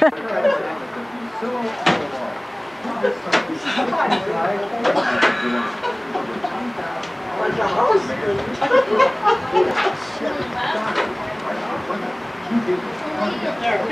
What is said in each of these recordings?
Give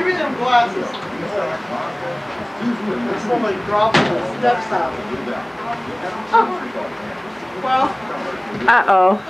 me them glasses. Somebody dropped the steps out. Well, Uh-oh.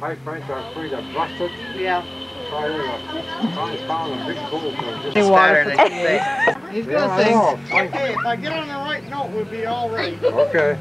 My friends are afraid of busted. yeah. To try and found a big gold for just It's better than you think. He's Yeah, gonna I think, okay, if I get on the right note, we'll be all right. Okay.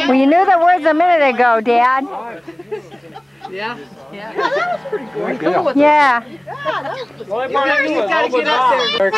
Well, you knew the words a minute ago, Dad. Yeah, yeah. That was pretty good. Go with Yeah. it. You gotta, you gotta get up there.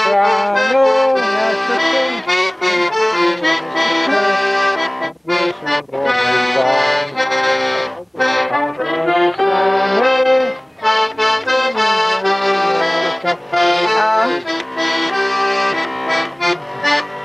Uh,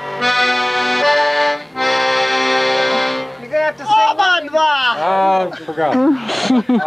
You're gonna have to sing. Ah, I forgot. I,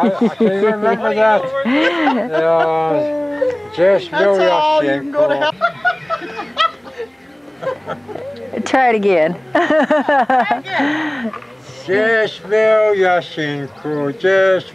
I can't remember that. Yeah, just That's all, you can go to hell. try it again. Gdzieś Jasinku, gdzieś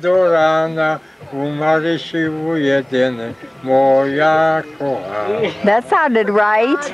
do rana, umarł sił jedyny, moja kochana. that sounded right.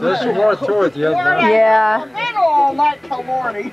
There's more to it yet, man. Yeah. Been all night till morning.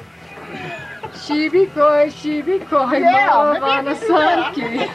She be coy, she be coy, Yeah, love maybe on a you can do that. sunky.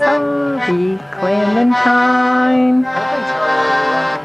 Sophie Clementine.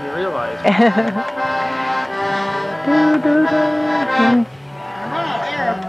You realize. Do, do, do. I'm not there.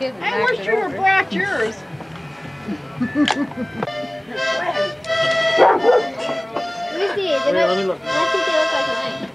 Yeah, I'm glad you got it all soaked up. I wish you were brought yours. Let me see. They Here, look, let me look. I think they look like mine.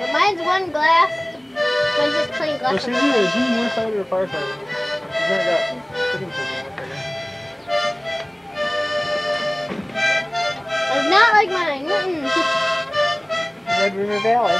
And mine's one glass. One's just plain Well, glass. she's either she's near side or far side. She's not got chicken food on one It's not like mine. Mm-mm. Red River Valley.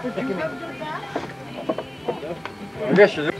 I guess you're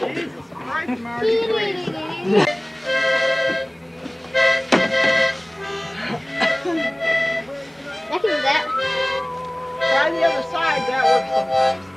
Jesus Christ, Marty. Try the other side, that works sometimes.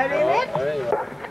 no,